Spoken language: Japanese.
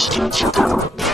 してちょっと。